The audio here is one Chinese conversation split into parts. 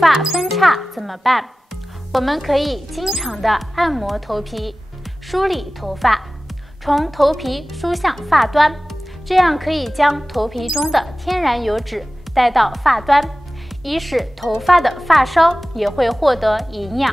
发分叉怎么办？我们可以经常的按摩头皮，梳理头发，从头皮梳向发端，这样可以将头皮中的天然油脂带到发端，以使头发的发梢也会获得营养，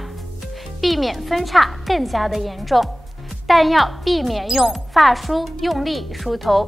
避免分叉更加的严重。但要避免用发梳用力梳头，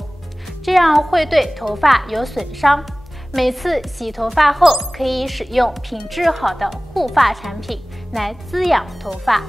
这样会对头发有损伤。每次洗头发后，可以使用品质好的护发产品来滋养头发。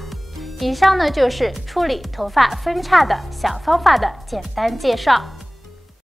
以上呢就是处理头发分叉的小方法的简单介绍。